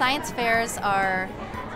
Science fairs are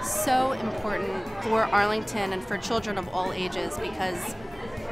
so important for Arlington and for children of all ages because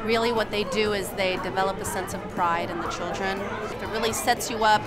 really what they do is they develop a sense of pride in the children. It really sets you up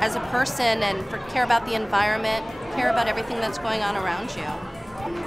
as a person and for, care about the environment, care about everything that's going on around you.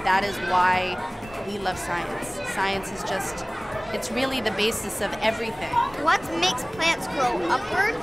That is why we love science. Science is just, it's really the basis of everything. What makes plants grow upward?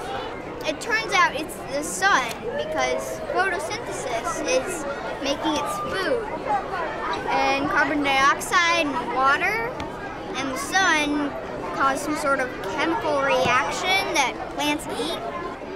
It turns out it's the sun because photosynthesis is making its food. And carbon dioxide and water and the sun cause some sort of chemical reaction that plants eat.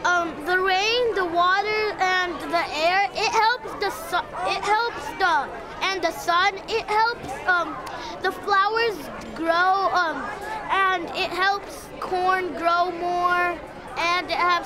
Um, the rain, the water, and the air, it helps the sun, it helps the, and the sun, it helps um, the flowers grow, um, and it helps corn grow more and it has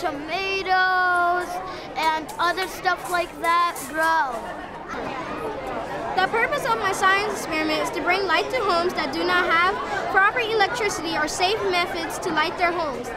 tomatoes and other stuff like that grow. The purpose of my science experiment is to bring light to homes that do not have proper electricity or safe methods to light their homes.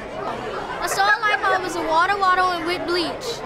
A solar light bulb is a water bottle with bleach.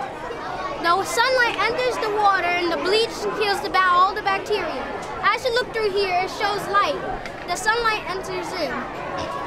Now sunlight enters the water and the bleach kills the, all the bacteria. As you look through here, it shows light. The sunlight enters in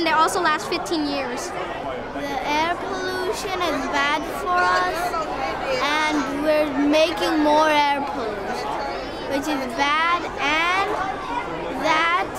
and it also last 15 years. The air pollution is bad for us, and we're making more air pollution, which is bad, and that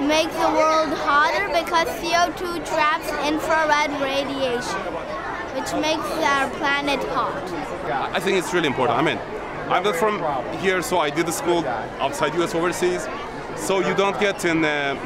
makes the world hotter because CO2 traps infrared radiation, which makes our planet hot. I think it's really important. I mean, I'm not from here, so I did the school outside US overseas, so you don't get in uh,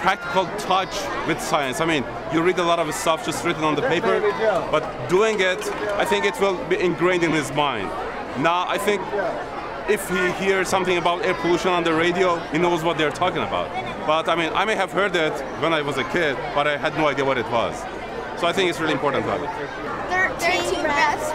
practical touch with science. I mean, you read a lot of stuff just written on the paper, but doing it, I think it will be ingrained in his mind. Now, I think if he hears something about air pollution on the radio, he knows what they're talking about. But I mean, I may have heard it when I was a kid, but I had no idea what it was. So I think it's really important to have it.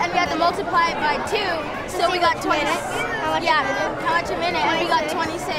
13 breaths, and we had to multiply it by two, so we got 20. Yeah, how much a minute? And we got 26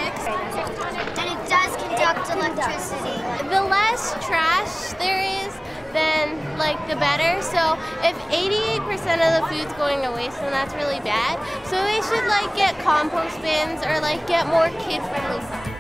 And it does conduct electricity. The less trash there is, then like the better. So if 88% of the food's going to waste, then that's really bad. So they should like get compost bins or like get more kid-friendly stuff.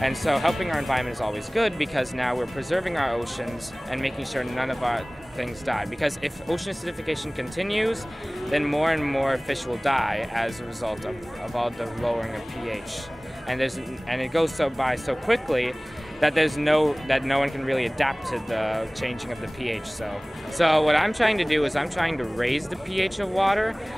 And so helping our environment is always good because now we're preserving our oceans and making sure none of our things die. Because if ocean acidification continues, then more and more fish will die as a result of, of all the lowering of pH. And there's and it goes so by so quickly that there's no that no one can really adapt to the changing of the pH. So so what I'm trying to do is I'm trying to raise the pH of water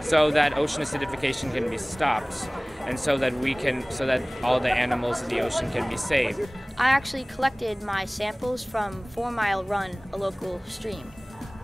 so that ocean acidification can be stopped and so that we can so that all the animals in the ocean can be saved. I actually collected my samples from Four Mile Run, a local stream.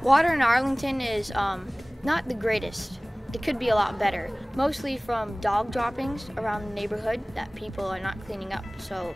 Water in Arlington is um, not the greatest. It could be a lot better, mostly from dog droppings around the neighborhood that people are not cleaning up. So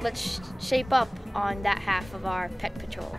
let's shape up on that half of our pet patrol.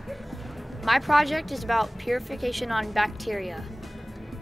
My project is about purification on bacteria.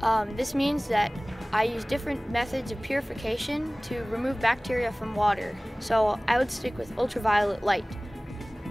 Um, this means that I use different methods of purification to remove bacteria from water. So I would stick with ultraviolet light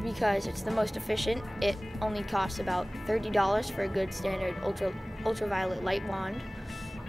because it's the most efficient. It only costs about $30 for a good standard ultra, ultraviolet light wand,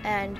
and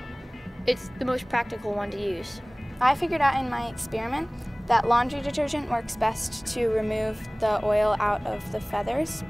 it's the most practical one to use. I figured out in my experiment that laundry detergent works best to remove the oil out of the feathers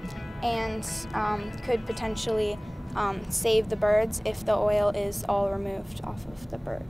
and um, could potentially um, save the birds if the oil is all removed off of the bird.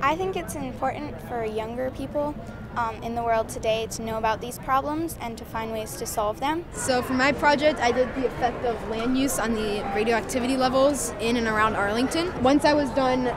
I think it's important for younger people um, in the world today to know about these problems and to find ways to solve them. So for my project, I did the effect of land use on the radioactivity levels in and around Arlington. Once I was done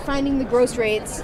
finding the gross rates,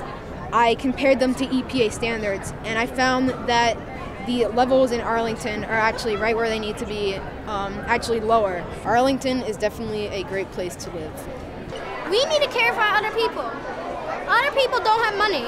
I compared them to EPA standards, and I found that the levels in Arlington are actually right where they need to be, um, actually lower. Arlington is definitely a great place to live. We need to care for other people. Other people don't have money.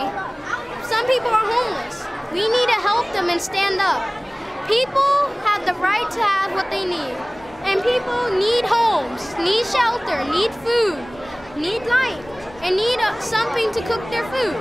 Some people are homeless. We need to help them and stand up. People have the right to have what they need. And people need homes, need shelter, need food, need light, and need uh, something to cook their food.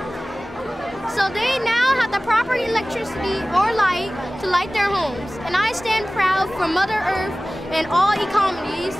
So they now have the proper electricity or light to light their homes. And I stand proud for Mother Earth and all economies.